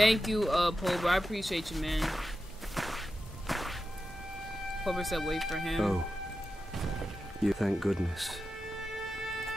Thank you, uh, Pober. I appreciate you, man. Pober said wait for him. Oh. You thank goodness.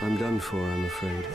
I'm done for, I'm afraid.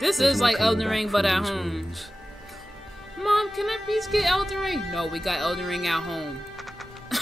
This There's is like Eldering, Elden Ring, but at home. wounds. Mom, can I please get Elden Ring? No, we got Elden Ring at home.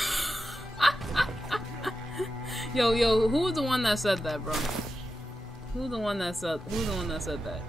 yo, yo, who was the one that said that, bro? Who's the one that said? Who's the one that said that?